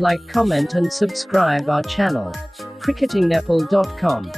like, comment, and subscribe our channel. cricketingnepal.com.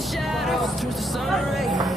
shadow through the sun rays.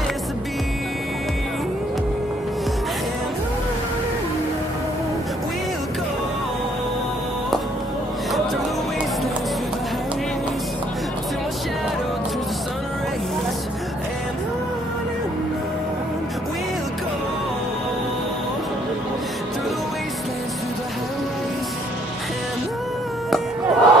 し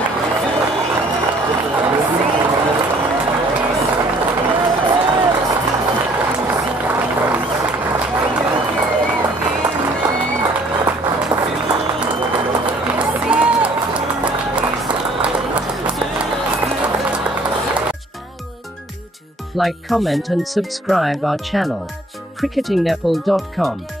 Like, comment and subscribe our channel. cricketingnepal.com